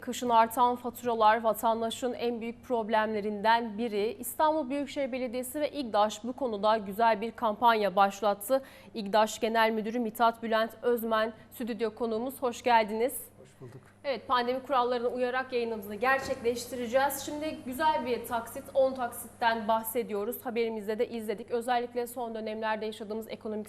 Kışın artan faturalar vatandaşın en büyük problemlerinden biri. İstanbul Büyükşehir Belediyesi ve İGDAŞ bu konuda güzel bir kampanya başlattı. İGDAŞ Genel Müdürü Mithat Bülent Özmen stüdyo konuğumuz. Hoş geldiniz. Bulduk. Evet pandemi kurallarına uyarak yayınımızı gerçekleştireceğiz. Şimdi güzel bir taksit 10 taksitten bahsediyoruz. Haberimizde de izledik. Özellikle son dönemlerde yaşadığımız ekonomik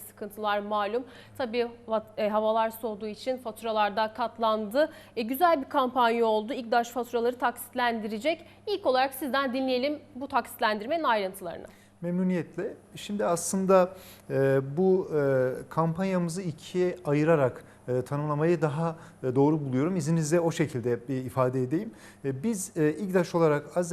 sıkıntılar malum. Tabii e, havalar soğuduğu için faturalarda katlandı. E, güzel bir kampanya oldu. İGDAŞ faturaları taksitlendirecek. İlk olarak sizden dinleyelim bu taksitlendirmenin ayrıntılarını. Memnuniyetle. Şimdi aslında e, bu e, kampanyamızı ikiye ayırarak e, tanımlamayı daha e, doğru buluyorum. İzninizle o şekilde bir ifade edeyim. E, biz e, İGDAŞ olarak az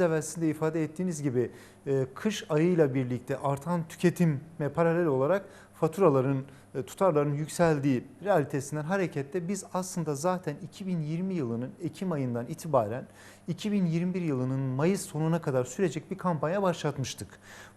evvel sizin de ifade ettiğiniz gibi e, kış ayıyla birlikte artan tüketime paralel olarak faturaların tutarların yükseldiği realitesinden hareketle biz aslında zaten 2020 yılının Ekim ayından itibaren 2021 yılının Mayıs sonuna kadar sürecek bir kampanya başlatmıştık.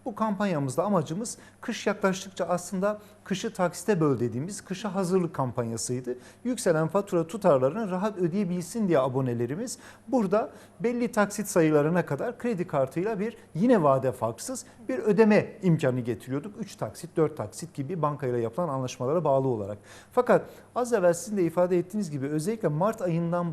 Bu kampanyamızda amacımız kış yaklaştıkça aslında kışı taksite böl dediğimiz kışa hazırlık kampanyasıydı. Yükselen fatura tutarlarını rahat ödeyebilsin diye abonelerimiz burada belli taksit sayılarına kadar kredi kartıyla bir yine vade farksız bir ödeme imkanı getiriyorduk. 3 taksit, 4 taksit gibi bankayla yapılan anlaşmalara bağlı olarak. Fakat az evvel sizin de ifade ettiğiniz gibi özellikle Mart ayından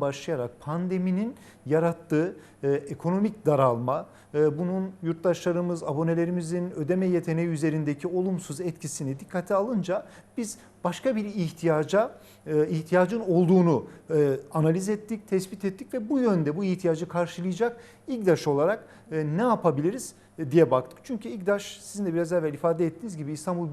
başlayarak pandeminin yarattığı e, ekonomik daralma, bunun yurttaşlarımız, abonelerimizin ödeme yeteneği üzerindeki olumsuz etkisini dikkate alınca biz başka bir ihtiyaca e, ihtiyacın olduğunu e, analiz ettik, tespit ettik ve bu yönde bu ihtiyacı karşılayacak İGDAŞ olarak e, ne yapabiliriz diye baktık. Çünkü İGDAŞ sizin de biraz evvel ifade ettiğiniz gibi İstanbul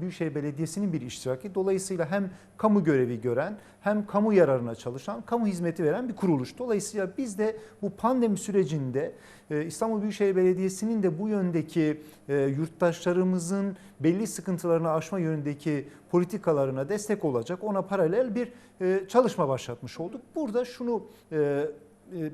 Büyükşehir Belediyesi'nin bir iştiraki. Dolayısıyla hem kamu görevi gören hem kamu yararına çalışan, kamu hizmeti veren bir kuruluş. Dolayısıyla biz de bu pandemi sürecinde e, İstanbul Büyükşehir Belediyesi'nin de bu yöndeki e, yurttaşlarımızın belli sıkıntılarını aşma yönündeki politikalarına destek olacak ona paralel bir e, çalışma başlatmış olduk. Burada şunu e, e, e,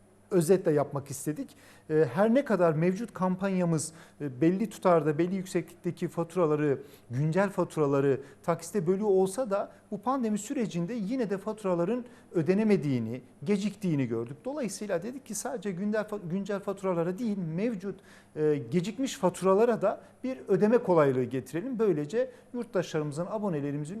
özetle yapmak istedik. E, Her ne kadar mevcut kampanyamız e, belli tutarda, belli yükseklikteki faturaları, güncel faturaları taksite bölüyor olsa da bu pandemi sürecinde yine de faturaların ödenemediğini, geciktiğini gördük. Dolayısıyla dedik ki sadece güncel, güncel faturalara değil mevcut e, gecikmiş faturalara da bir ödeme kolaylığı getirelim. Böylece yurttaşlarımızın, abonelerimizin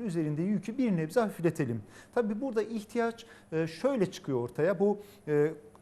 üzerinde yükü bir nebze hafifletelim. Tabii burada ihtiyaç e, şöyle çıkıyor ortaya. Bu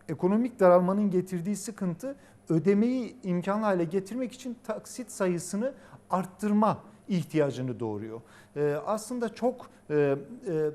ekonomik daralmanın getirdiği sıkıntı ödemeyi imkanlı hale getirmek için taksit sayısını arttırma ihtiyacını doğuruyor. Ee, aslında çok e, e,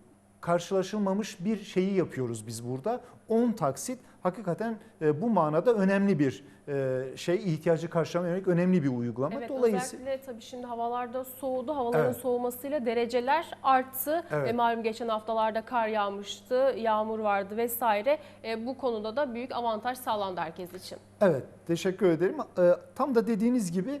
karşılaşılmamış bir şeyi yapıyoruz biz burada. 10 taksit hakikaten e, bu manada önemli bir e, şey, ihtiyacı karşılamaya yönelik önemli bir uygulama. Evet Dolayısıyla özellikle tabii şimdi havalarda soğudu. Havaların Evet. soğumasıyla dereceler arttı. Evet. E, malum geçen haftalarda kar yağmıştı, yağmur vardı vesaire. E, bu konuda da büyük avantaj sağlandı herkes için. Evet, teşekkür ederim. Ee, Tam da dediğiniz gibi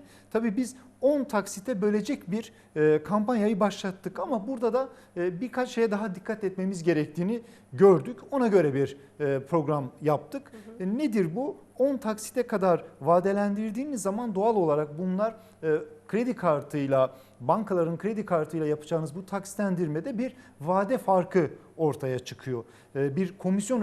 tabii biz 10 taksite bölecek bir e, kampanyayı başlattık ama burada da e, birkaç şeye daha dikkat etmemiz gerektiğini gördük. Ona göre bir e, program yaptık. E, Nedir bu? 10 taksite kadar vadelendirdiğiniz zaman doğal olarak bunlar e, kredi kartıyla, bankaların kredi kartıyla yapacağınız bu taksitlendirmede bir vade farkı ortaya çıkıyor. E, Bir komisyon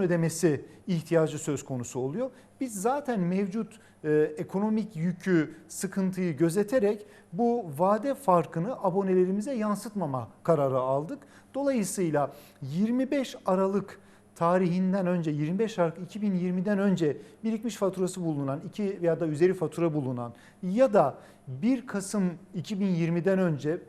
ödemesi ihtiyacı söz konusu oluyor. Biz zaten mevcut e, ekonomik yükü, sıkıntıyı gözeterek bu vade farkını abonelerimize yansıtmama kararı aldık. Dolayısıyla 25 Aralık tarihinden önce 25 Aralık 2020'den önce birikmiş faturası bulunan iki ya da üzeri fatura bulunan ya da 1 Kasım 2020'den önce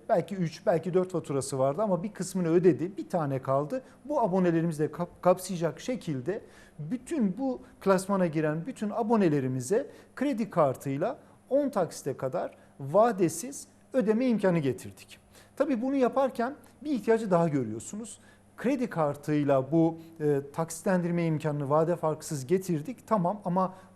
belki 3 belki 4 faturası vardı ama bir kısmını ödedi. Bir tane kaldı. Bu abonelerimizi de kap- kapsayacak şekilde bütün bu klasmana giren bütün abonelerimize kredi kartıyla 10 taksite kadar vadesiz ödeme imkanı getirdik. Tabii bunu yaparken bir ihtiyacı daha görüyorsunuz kredi kartıyla bu e, taksitlendirme imkanını vade farksız getirdik tamam ama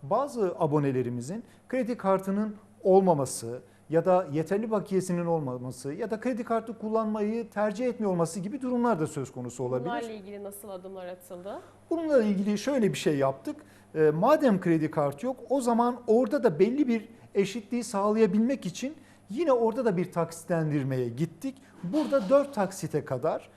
bazı abonelerimizin kredi kartının olmaması ya da yeterli bakiyesinin olmaması ya da kredi kartı kullanmayı tercih etmiyor olması gibi durumlar da söz konusu olabilir. Bunlarla ilgili nasıl adımlar atıldı? Bununla ilgili şöyle bir şey yaptık. E, madem kredi kartı yok o zaman orada da belli bir eşitliği sağlayabilmek için yine orada da bir taksitlendirmeye gittik. Burada 4 taksite kadar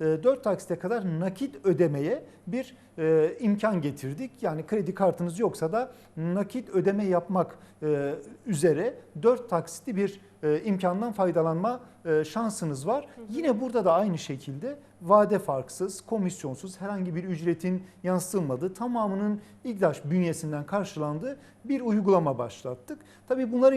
4 taksite kadar nakit ödemeye bir e, imkan getirdik. Yani kredi kartınız yoksa da nakit ödeme yapmak e, üzere 4 taksitli bir e, imkandan faydalanma e, şansınız var. Yine burada da aynı şekilde vade farksız, komisyonsuz herhangi bir ücretin yansıtılmadığı tamamının İGDAŞ bünyesinden karşılandığı bir uygulama başlattık. Tabii bunları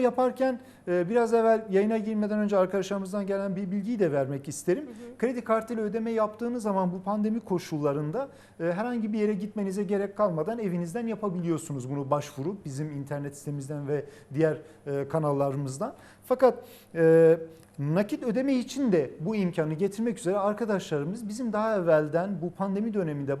yaparken e, biraz evvel yayına girmeden önce arkadaşlarımızdan gelen bir bilgiyi de vermek isterim. Kredi kartıyla ödeme yaptığınız zaman bu pandemi koşullarında e, herhangi bir yere gitmenize gerek kalmadan evinizden yapabiliyorsunuz bunu başvurup bizim internet sitemizden ve diğer e, kanallarımızdan. Fakat e, nakit ödeme için de bu imkanı getirmek üzere arkadaşlarımız bizim daha evvelden bu pandemi döneminde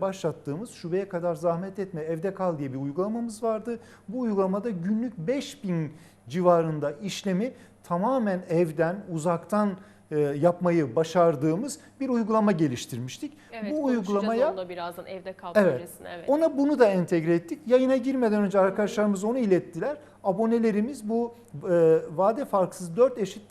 başlattığımız şubeye kadar zahmet etme evde kal diye bir uygulamamız vardı. Bu uygulamada günlük 5000 civarında işlemi tamamen evden uzaktan e, yapmayı başardığımız bir uygulama geliştirmiştik. Evet, bu uygulamaya onu da birazdan evde kal Evet. Evet. ona bunu da entegre ettik. Yayına girmeden önce arkadaşlarımız onu ilettiler. Abonelerimiz bu e, vade farksız 4 eşit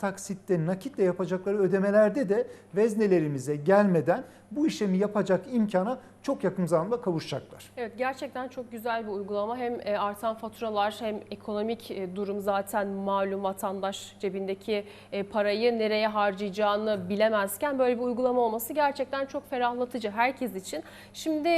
taksitte nakitle yapacakları ödemelerde de veznelerimize gelmeden bu işlemi yapacak imkana çok yakın zamanda kavuşacaklar. Evet gerçekten çok güzel bir uygulama. Hem e, artan faturalar hem ekonomik e, durum zaten malum vatandaş cebindeki e, parayı nereye harcayacağını bilemezken böyle bir uygulama olması gerçekten çok ferahlatıcı herkes için. Şimdi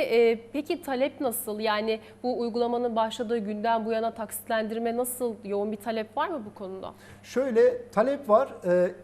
peki talep nasıl? Yani bu uygulamanın başladığı günden bu yana taksitlendirme nasıl? Yoğun bir talep var mı bu konuda? Şöyle talep var.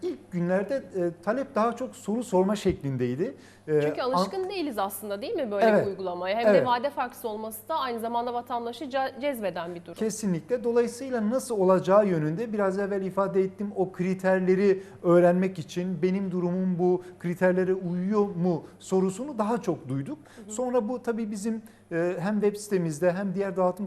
İlk günlerde talep daha çok soru sorma şeklindeydi. Ee, Çünkü an- alışkın değiliz aslında değil mi böyle Evet. bir uygulamaya? Hem de Evet. vade farksız olması da aynı zamanda vatandaşı ce- cezbeden bir durum. Kesinlikle. Dolayısıyla nasıl olacağı yönünde biraz evvel ifade ettim o kriterleri öğrenmek için benim durumum bu kriterlere uyuyor mu sorusunu daha çok duyduk. Sonra bu tabii bizim hem web sitemizde hem diğer dağıtım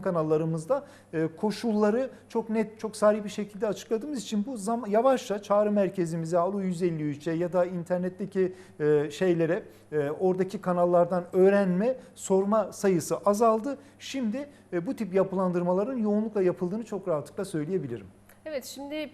kanallarımızda e, koşulları çok net, çok sari bir şekilde açıkladığımız için bu zam yavaşça çağrı merkezimize, Alo 153'e ya da internetteki e, şeylere, e, oradaki kanallardan öğrenme, sorma sayısı azaldı. Şimdi bu tip yapılandırmaların yoğunlukla yapıldığını çok rahatlıkla söyleyebilirim. Evet şimdi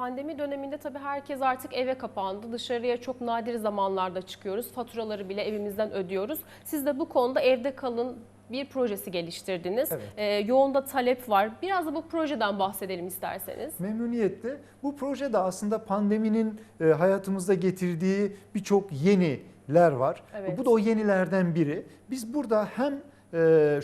pandemi döneminde tabii herkes artık eve kapandı. Dışarıya çok nadir zamanlarda çıkıyoruz. Faturaları bile evimizden ödüyoruz. Siz de bu konuda evde kalın bir projesi geliştirdiniz. Evet. Ee, yoğun da talep var. Biraz da bu projeden bahsedelim isterseniz. Memnuniyetle. Bu proje de aslında pandeminin e, hayatımızda getirdiği birçok yeniler var. Evet. Bu da o yenilerden biri. Biz burada hem e,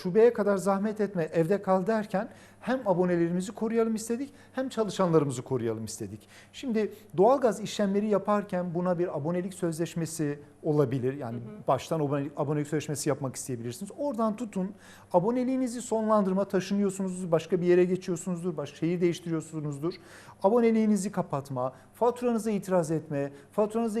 şubeye kadar zahmet etme, evde kal derken hem abonelerimizi koruyalım istedik hem çalışanlarımızı koruyalım istedik. Şimdi doğalgaz işlemleri yaparken buna bir abonelik sözleşmesi olabilir. Yani baştan abonelik, abonelik sözleşmesi yapmak isteyebilirsiniz. Oradan tutun aboneliğinizi sonlandırma taşınıyorsunuzdur, başka bir yere geçiyorsunuzdur, başka şehir değiştiriyorsunuzdur. Aboneliğinizi kapatma, faturanıza itiraz etme, faturanızla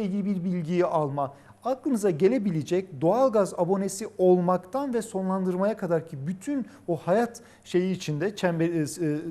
ilgili bir bilgiyi alma, aklınıza gelebilecek doğalgaz abonesi olmaktan ve sonlandırmaya kadar ki bütün o hayat şeyi içinde, çember, e, e,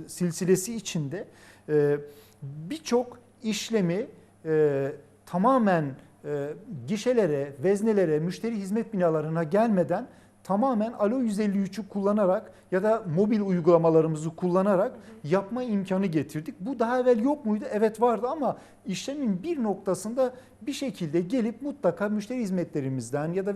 silsilesi içinde e, birçok işlemi e, tamamen e, gişelere, veznelere, müşteri hizmet binalarına gelmeden tamamen Alo 153'ü kullanarak ya da mobil uygulamalarımızı kullanarak yapma imkanı getirdik. Bu daha evvel yok muydu? Evet vardı ama işlemin bir noktasında bir şekilde gelip mutlaka müşteri hizmetlerimizden ya da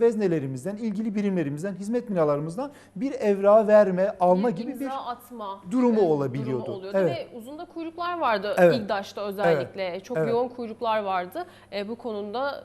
veznelerimizden, ilgili birimlerimizden, hizmet binalarımızdan bir evra verme, alma Bir gibi bir atma durumu e, olabiliyordu. durumu oluyordu Evet. ve uzun da kuyruklar vardı Evet. İGDAŞ'ta özellikle. Çok Evet. yoğun kuyruklar vardı. E, bu konuda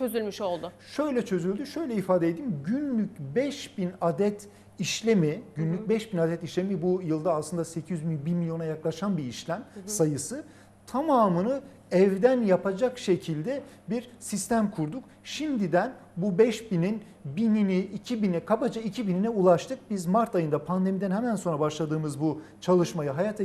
çözülmüş oldu. Şöyle çözüldü, şöyle ifade edeyim. Günlük 5000 adet işlemi, günlük 5000 adet işlemi bu yılda aslında 800 bin 1 milyona yaklaşan bir işlem sayısı. Tamamını evden yapacak şekilde bir sistem kurduk. Şimdiden bu 5000'in 1000'ini, 2000'e, kabaca 2000'ine ulaştık. Biz Mart ayında pandemiden hemen sonra başladığımız bu çalışmayı hayata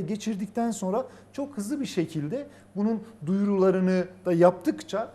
geçirdikten sonra çok hızlı bir şekilde bunun duyurularını da yaptıkça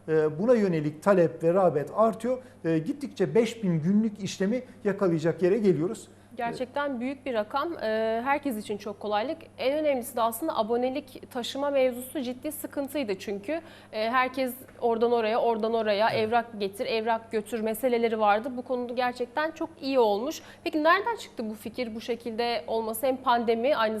buna yönelik talep ve rağbet artıyor. E, Gittikçe 5000 günlük işlemi yakalayacak yere geliyoruz. Gerçekten büyük bir rakam. Ee, Herkes için çok kolaylık. En önemlisi de aslında abonelik taşıma mevzusu ciddi sıkıntıydı çünkü. Ee, Herkes oradan oraya, oradan oraya evrak getir, evrak götür meseleleri vardı. Bu konuda gerçekten çok iyi olmuş. Peki nereden çıktı bu fikir bu şekilde olması? Hem pandemi aynı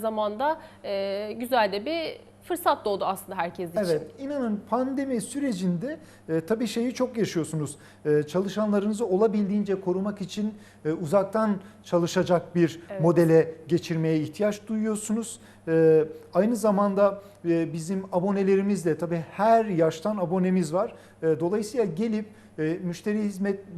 zamanda e, güzel de bir fırsat doğdu aslında herkes için. Evet, inanın pandemi sürecinde e, tabii şeyi çok yaşıyorsunuz. E, çalışanlarınızı olabildiğince korumak için e, uzaktan çalışacak bir Evet. modele geçirmeye ihtiyaç duyuyorsunuz. E, aynı zamanda e, bizim abonelerimiz de tabii her yaştan abonemiz var. E, dolayısıyla gelip e, müşteri hizmet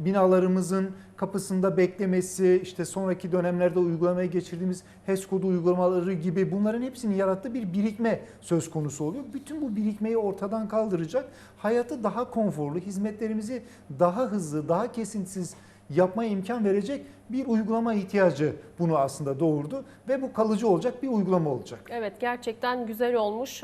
binalarımızın kapısında beklemesi, işte sonraki dönemlerde uygulamaya geçirdiğimiz HES kodu uygulamaları gibi bunların hepsinin yarattığı bir birikme söz konusu oluyor. Bütün bu birikmeyi ortadan kaldıracak, hayatı daha konforlu, hizmetlerimizi daha hızlı, daha kesintisiz yapmaya imkan verecek bir uygulama ihtiyacı bunu aslında doğurdu ve bu kalıcı olacak bir uygulama olacak. Evet gerçekten güzel olmuş.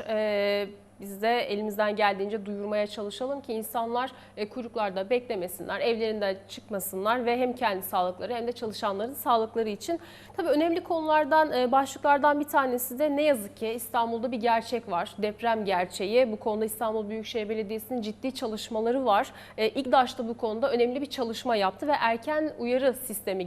Ee, biz de elimizden geldiğince duyurmaya çalışalım ki insanlar e, kuyruklarda beklemesinler, evlerinde çıkmasınlar ve hem kendi sağlıkları hem de çalışanların sağlıkları için. Tabii önemli konulardan, e, başlıklardan bir tanesi de ne yazık ki İstanbul'da bir gerçek var. Deprem gerçeği. Bu konuda İstanbul Büyükşehir Belediyesi'nin ciddi çalışmaları var. E, İGDAŞ da bu konuda önemli bir çalışma yaptı ve erken uyarı sistemi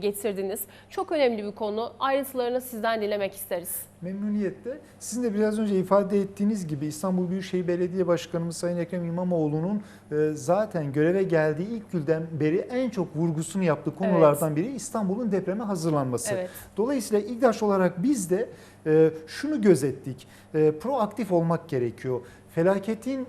getirdiniz. Çok önemli bir konu. Ayrıntılarını sizden dilemek isteriz. Memnuniyetle. Sizin de biraz önce ifade ettiğiniz gibi İstanbul Büyükşehir Belediye Başkanımız Sayın Ekrem İmamoğlu'nun e, zaten göreve geldiği ilk günden beri en çok vurgusunu yaptığı konulardan biri İstanbul'un depreme hazırlanması. Evet. Dolayısıyla İGDAŞ olarak biz de e, şunu gözettik. E, proaktif olmak gerekiyor. Felaketin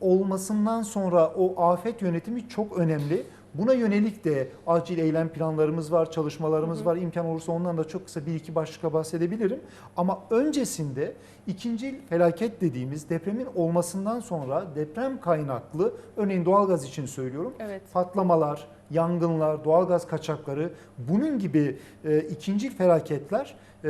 olmasından sonra o afet yönetimi çok önemli. Buna yönelik de acil eylem planlarımız var, çalışmalarımız var. İmkan olursa ondan da çok kısa bir iki başlıkla bahsedebilirim. Ama öncesinde ikinci felaket dediğimiz depremin olmasından sonra deprem kaynaklı, örneğin doğalgaz için söylüyorum, Evet. patlamalar, yangınlar, doğalgaz kaçakları bunun gibi e, ikinci felaketler e,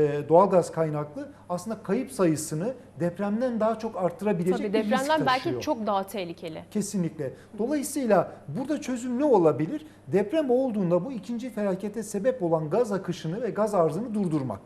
doğalgaz kaynaklı aslında kayıp sayısını depremden daha çok arttırabilecek Tabii bir risk depremden taşıyor. belki çok daha tehlikeli. Kesinlikle. Dolayısıyla burada çözüm ne olabilir? Deprem olduğunda bu ikinci felakete sebep olan gaz akışını ve gaz arzını durdurmak.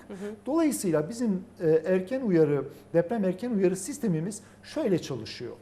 Dolayısıyla bizim e, erken uyarı, deprem erken uyarı sistemimiz şöyle çalışıyor.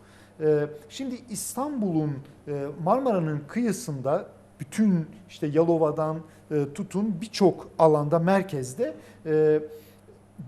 E, Şimdi İstanbul'un e, Marmara'nın kıyısında bütün işte Yalova'dan e, tutun birçok alanda merkezde e,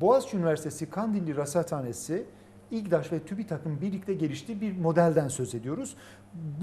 Boğaziçi Üniversitesi Kandilli Rasathanesi, İGDAŞ ve TÜBİTAK'ın birlikte geliştiği bir modelden söz ediyoruz.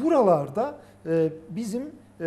Buralarda e, bizim e,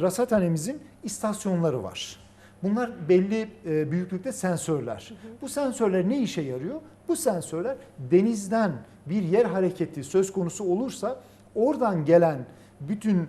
rasathanemizin istasyonları var. Bunlar belli e, büyüklükte sensörler. Bu sensörler ne işe yarıyor? Bu sensörler denizden bir yer hareketi söz konusu olursa oradan gelen bütün e,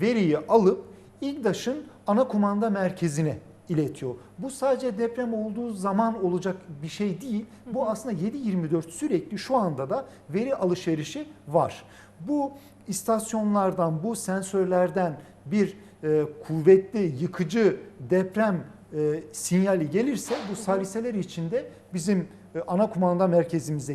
veriyi alıp İGDAŞ'ın ana kumanda merkezine iletiyor. Bu sadece deprem olduğu zaman olacak bir şey değil. Bu aslında 7-24 sürekli şu anda da veri alışverişi var. Bu istasyonlardan, bu sensörlerden bir e, kuvvetli, yıkıcı deprem e, sinyali gelirse bu saliseler içinde bizim e, ana kumanda merkezimize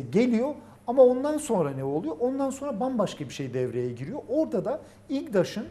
geliyor. Ama ondan sonra ne oluyor? Ondan sonra bambaşka bir şey devreye giriyor. Orada da İGDAŞ'ın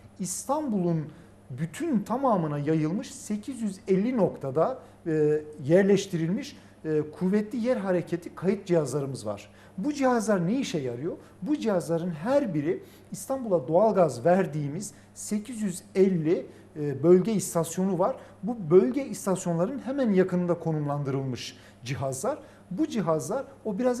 İstanbul'un bütün tamamına yayılmış 850 noktada e, yerleştirilmiş e, kuvvetli yer hareketi kayıt cihazlarımız var. Bu cihazlar ne işe yarıyor? Bu cihazların her biri İstanbul'a doğalgaz verdiğimiz 850 e, bölge istasyonu var. Bu bölge istasyonların hemen yakınında konumlandırılmış cihazlar. Bu cihazlar o biraz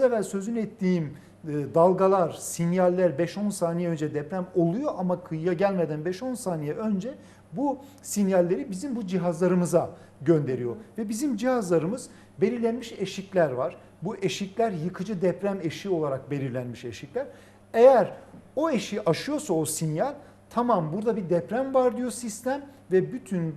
evvel sözünü ettiğim e, dalgalar, sinyaller 5-10 saniye önce deprem oluyor ama kıyıya gelmeden 5-10 saniye önce bu sinyalleri bizim bu cihazlarımıza gönderiyor. Ve bizim cihazlarımız belirlenmiş eşikler var. Bu eşikler yıkıcı deprem eşiği olarak belirlenmiş eşikler. Eğer o eşiği aşıyorsa o sinyal tamam burada bir deprem var diyor sistem ve bütün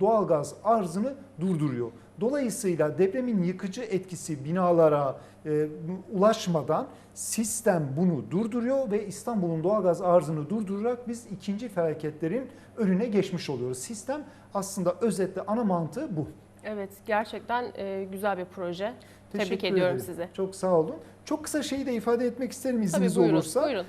doğalgaz arzını durduruyor. Dolayısıyla depremin yıkıcı etkisi binalara e, ulaşmadan sistem bunu durduruyor ve İstanbul'un doğalgaz arzını durdurarak biz ikinci felaketlerin önüne geçmiş oluyoruz. Sistem aslında özetle ana mantığı bu. Evet gerçekten e, güzel bir proje. Tebrik Teşekkür ediyorum ederim. sizi. Çok sağ olun. Çok kısa şeyi de ifade etmek isterim Tabii izniniz buyurun, olursa. buyurun.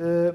Ee,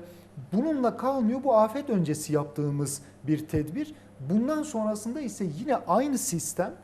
bununla kalmıyor. Bu afet öncesi yaptığımız bir tedbir. Bundan sonrasında ise yine aynı sistem e,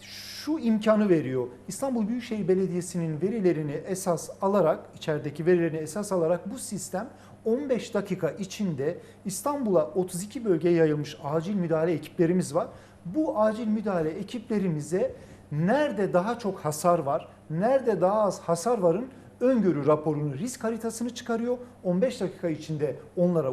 şu imkanı veriyor. İstanbul Büyükşehir Belediyesi'nin verilerini esas alarak, içerideki verilerini esas alarak bu sistem 15 dakika içinde İstanbul'a 32 bölgeye yayılmış acil müdahale ekiplerimiz var. Bu acil müdahale ekiplerimize nerede daha çok hasar var, nerede daha az hasar varın öngörü raporunu, risk haritasını çıkarıyor. 15 dakika içinde onlara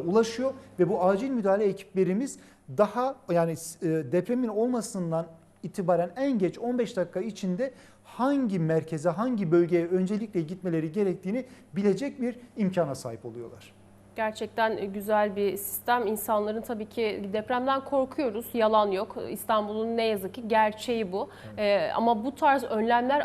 ulaşıyor ve bu acil müdahale ekiplerimiz daha yani e, depremin olmasından itibaren en geç 15 dakika içinde hangi merkeze, hangi bölgeye öncelikle gitmeleri gerektiğini bilecek bir imkana sahip oluyorlar. Gerçekten güzel bir sistem. İnsanların tabii ki depremden korkuyoruz. Yalan yok. İstanbul'un ne yazık ki gerçeği bu. Ee, ama bu tarz önlemler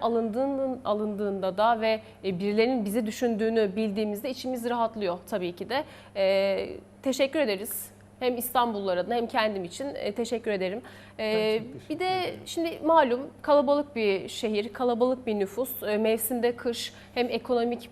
alındığının, alındığında da ve e, birilerinin bizi düşündüğünü bildiğimizde içimiz rahatlıyor tabii ki de. Ee, teşekkür ederiz. Hem İstanbullular adına hem kendim için e, teşekkür ederim. Teşekkür bir de şimdi malum kalabalık bir şehir, kalabalık bir nüfus. Ee, mevsimde kış hem ekonomik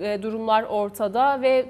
e, durumlar ortada ve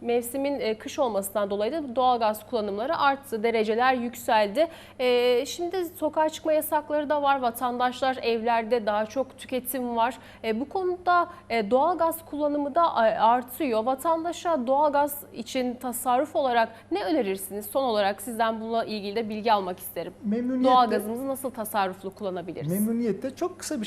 mevsimin e, kış olmasından dolayı da doğalgaz kullanımları arttı, dereceler yükseldi. E, Şimdi sokağa çıkma yasakları da var, vatandaşlar evlerde daha çok tüketim var. E, Bu konuda doğalgaz kullanımı da artıyor. Vatandaşa doğalgaz için tasarruf olarak ne önerirsiniz? Son olarak sizden bununla ilgili de bilgi almak isterim. Memnuniyetle, Doğalgazımızı nasıl tasarruflu kullanabiliriz? memnuniyetle çok kısa bir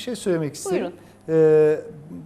şey söylemek isterim. Buyurun. Ee,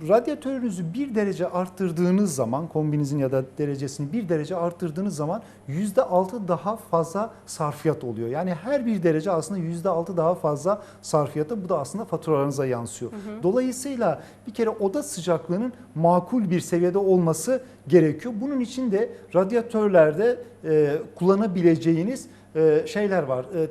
radyatörünüzü bir derece arttırdığınız zaman kombinizin ya da derecesini bir derece arttırdığınız zaman yüzde altı daha fazla sarfiyat oluyor. Yani her bir derece aslında yüzde altı daha fazla sarfiyata bu da aslında faturalarınıza yansıyor. Dolayısıyla bir kere oda sıcaklığının makul bir seviyede olması gerekiyor. Bunun için de radyatörlerde e, kullanabileceğiniz e, şeyler var, e,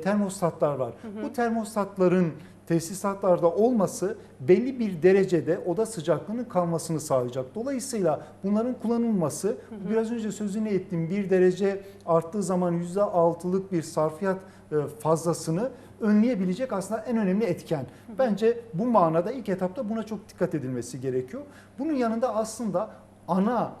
termostatlar var. Bu termostatların tesisatlarda olması belli bir derecede oda sıcaklığının kalmasını sağlayacak. Dolayısıyla bunların kullanılması biraz önce sözünü ettiğim bir derece arttığı zaman %6'lık bir sarfiyat e, fazlasını önleyebilecek aslında en önemli etken. Bence bu manada ilk etapta buna çok dikkat edilmesi gerekiyor. Bunun yanında aslında ana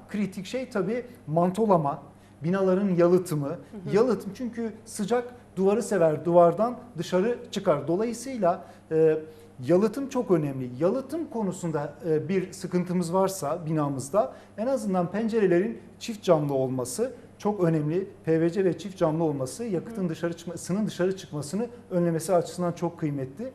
kritik şey tabii mantolama, binaların yalıtımı. Yalıtım çünkü sıcak duvarı sever, duvardan dışarı çıkar. Dolayısıyla e, yalıtım çok önemli. Yalıtım konusunda e, bir sıkıntımız varsa binamızda en azından pencerelerin çift camlı olması çok önemli. PVC ve çift camlı olması yakıtın dışarı çıkma, ısının dışarı çıkmasını önlemesi açısından çok kıymetli.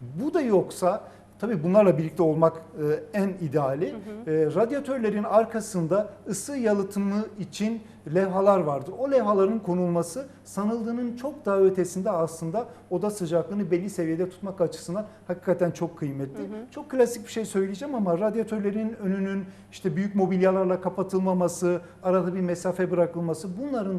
Bu da yoksa Tabii bunlarla birlikte olmak e, en ideali. E, radyatörlerin arkasında ısı yalıtımı için levhalar vardır. O levhaların konulması sanıldığının çok daha ötesinde aslında oda sıcaklığını belli seviyede tutmak açısından hakikaten çok kıymetli. Çok klasik bir şey söyleyeceğim ama radyatörlerin önünün işte büyük mobilyalarla kapatılmaması, arada bir mesafe bırakılması bunların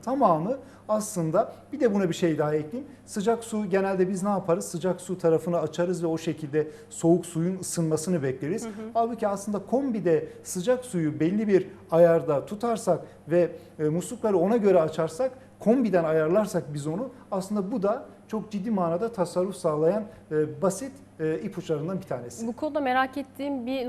tamamı aslında bir de buna bir şey daha ekleyeyim. Sıcak su genelde biz ne yaparız? Sıcak su tarafını açarız ve o şekilde soğuk suyun ısınmasını bekleriz. Halbuki aslında kombide sıcak suyu belli bir ayarda tutarsak ve e, muslukları ona göre açarsak, kombiden ayarlarsak biz onu aslında bu da çok ciddi manada tasarruf sağlayan e, basit e, ipuçlarından bir tanesi. Bu konuda merak ettiğim bir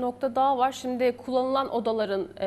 nokta daha var. Şimdi kullanılan odaların e,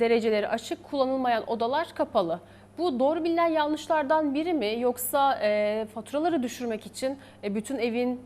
dereceleri açık, kullanılmayan odalar kapalı. Bu doğru bilinen yanlışlardan biri mi yoksa e, faturaları düşürmek için e, bütün evin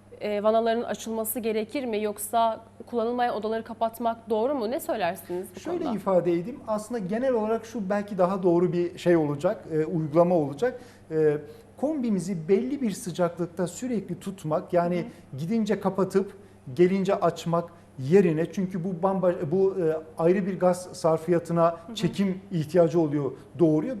e, vanaların açılması gerekir mi yoksa kullanılmayan odaları kapatmak doğru mu? Ne söylersiniz bu Şöyle konuda? ifade edeyim. Aslında genel olarak şu belki daha doğru bir şey olacak, e, uygulama olacak. E, kombimizi belli bir sıcaklıkta sürekli tutmak, yani gidince kapatıp gelince açmak yerine çünkü bu bamba bu e, ayrı bir gaz sarfiyatına çekim ihtiyacı oluyor, doğuruyor.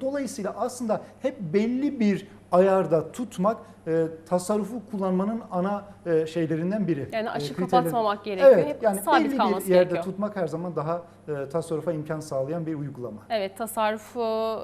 Dolayısıyla aslında hep belli bir ayarda tutmak e, tasarrufu kullanmanın ana e, şeylerinden biri. Yani E, açıp kriterleri- kapatmamak gerekiyor. Evet, Hep yani sabit belli kalması bir yerde gerekiyor. tutmak her zaman daha e, tasarrufa imkan sağlayan bir uygulama. Evet tasarrufu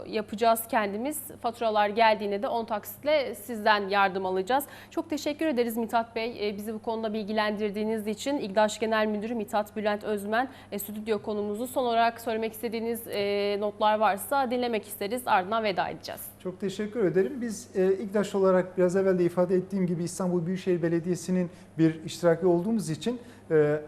yapacağız kendimiz. Faturalar geldiğinde de 10 taksitle sizden yardım alacağız. Çok teşekkür ederiz Mithat Bey. e, Bizi bu konuda bilgilendirdiğiniz için İGDAŞ Genel Müdürü Mithat Bülent Özmen e, stüdyo konumuzu. Son olarak söylemek istediğiniz e, notlar varsa dinlemek isteriz. Ardından veda edeceğiz. Çok teşekkür ederim. Biz e, İGDAŞ olarak biraz evvel de ifade ettiğim gibi İstanbul Büyükşehir Belediyesi'nin bir iştiraki olduğumuz için e,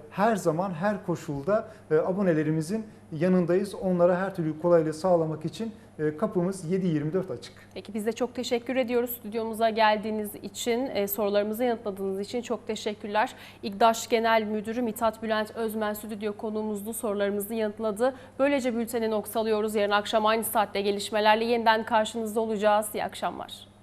her zaman her koşulda e, abonelerimizin yanındayız. Onlara her türlü kolaylığı sağlamak için e, kapımız 7-24 açık. Peki biz de çok teşekkür ediyoruz stüdyomuza geldiğiniz için, sorularımızı yanıtladığınız için çok teşekkürler. İGDAŞ Genel Müdürü Mithat Bülent Özmen stüdyo konuğumuzdu, sorularımızı yanıtladı. Böylece bülteni noksalıyoruz. Yarın akşam aynı saatte gelişmelerle yeniden karşınızda olacağız. İyi akşamlar.